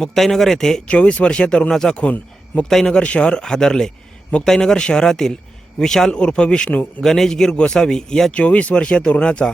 मुक्ताईनगर येथे चोवीस वर्षीय तरुणाचा खून. मुक्ताईनगर शहर हादरले. मुक्ताईनगर शहरातील विशाल उर्फ विष्णू गणेशगीर गोसावी या चोवीस वर्षीय तरुणाचा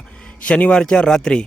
शनिवारच्या रात्री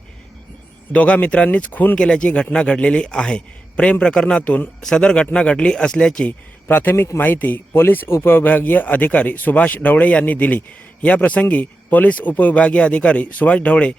दोघा मित्रांनीच खून केल्याची घटना घडलेली आहे. प्रेम प्रकरणातून सदर घटना घडली असल्याची प्राथमिक माहिती पोलीस उपविभागीय अधिकारी सुभाष ढवळे यांनी दिली. या प्रसंगी पोलीस उपविभागीय अधिकारी सुभाष ढवळे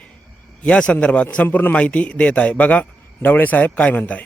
या संदर्भात संपूर्ण माहिती देत आहे. बघा ढवळे साहेब काय म्हणताय?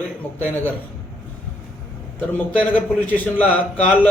मुक्ताईनगर. तर मुक्ताईनगर पोलीस स्टेशनला काल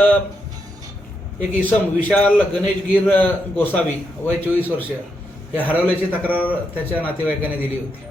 एक इसम विशाल गणेशगीर गोसावी वय चोवीस वर्ष हे हरवल्याची तक्रार त्याच्या नातेवाईकाने दिली होती.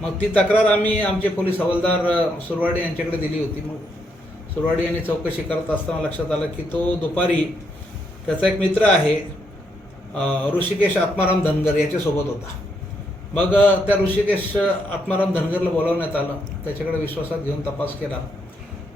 मग ती तक्रार आम्ही आमचे पोलीस हवालदार सुरवाडे यांच्याकडे दिली होती. मग सुरवाडे यांनी चौकशी करत असताना लक्षात आलं की तो दुपारी त्याचा एक मित्र आहे ऋषिकेश आत्माराम धनगर याच्यासोबत होता. मग त्या ऋषिकेश आत्माराम धनगरला बोलावण्यात आलं. त्याच्याकडे विश्वासात घेऊन तपास केला.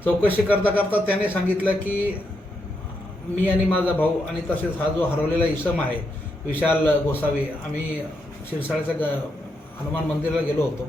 चौकशी करता करता त्याने सांगितलं की मी आणि माझा भाऊ आणि तसेच हा जो हरवलेला इसम आहे विशाल गोसावी आम्ही शिरसाळ्याच्या ग हनुमान मंदिराला गेलो होतो.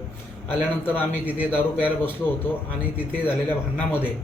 आल्यानंतर आम्ही तिथे दारू प्यायला बसलो होतो आणि तिथे झालेल्या भांडणामध्ये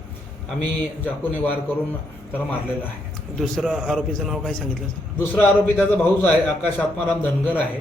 आम्ही चाकूने वार करून त्याला मारलेलं आहे. दुसरं आरोपीचं नाव काय सांगितलं? सर? दुसरा आरोपी त्याचा भाऊच आहे आकाश आत्माराम धनगर आहे.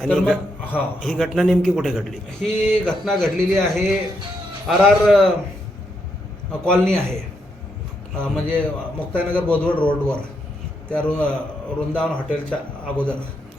आणि तर मग घ- हा. ही घटना नेमकी कुठे घडली? ही घटना घडलेली आहे आर आर कॉलनी आहे. अ, म्हणजे मुक्ताईनगर बोधवड रोडवर त्या वृ वृंदावन हॉटेलच्या अगोदर.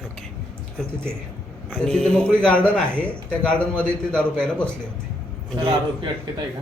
ओके. तर तिथे. तर आणि- तिथे मोकळी गार्डन आहे. त्या गार्डनमध्ये ते दारू प्यायला बसले होते. तर म्हणजे आरोपी अटकेत आहे का?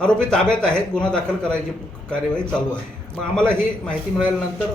आरोपी ताब्यात आहेत. गुन्हा दाखल करायची कार्यवाही चालू आहे. मग आम्हाला ही माहिती मिळाल्यानंतर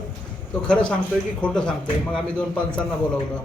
तो खरं सांगतोय की खोटं सांगतोय. मग आम्ही दोन पंचांना बोलावलं.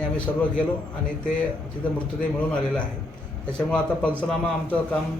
आणि आम्ही सर्व गेलो आणि ते तिथे मृतदेह मिळून आलेला आहे. त्याच्यामुळे आता पंचनामा आमचं काम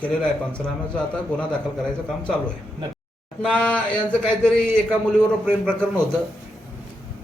केलेलं आहे. पंचनाम्याचं आता गुन्हा दाखल करायचं काम चालू आहे. घटना यांचं काहीतरी एका मुलीवर प्रेम प्रकरण होतं.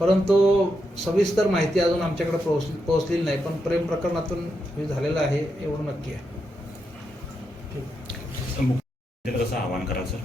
परंतु सविस्तर माहिती अजून आमच्याकडे पोहोच पोहोचलेली नाही. पण प्रेम प्रकरणातून हे झालेलं आहे एवढं नक्की आहे. मुख्य कसं आवाहन कराल सर?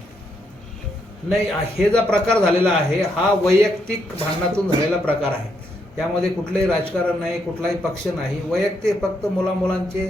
नाही हे जो प्रकार झालेला आहे हा वैयक्तिक भांडणातून झालेला प्रकार आहे. यामध्ये कुठलंही राजकारण नाही कुठलाही पक्ष नाही. वैयक्तिक फक्त मुलामुलांचे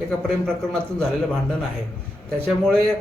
एका प्रेम प्रकरणातून झालेलं भांडण आहे. त्याच्यामुळे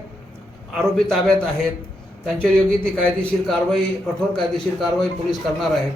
आरोपी ताब्यात आहेत. त्यांच्यावर योग्य ती कायदेशीर कारवाई कठोर कायदेशीर कारवाई पोलीस करणार आहेत.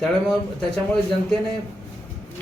त्यामुळे त्याच्यामुळे जनतेने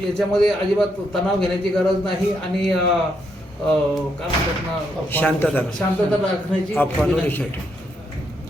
याच्यामध्ये अजिबात तणाव घेण्याची गरज नाही आणि काय म्हणतात ना शांतता. शांतता राखण्याची.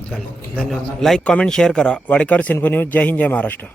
चालेल. धन्यवाद. लाईक कॉमेंट शेअर करा. वाडेकर सिन्फो न्यूज. जय हिंद जय महाराष्ट्र.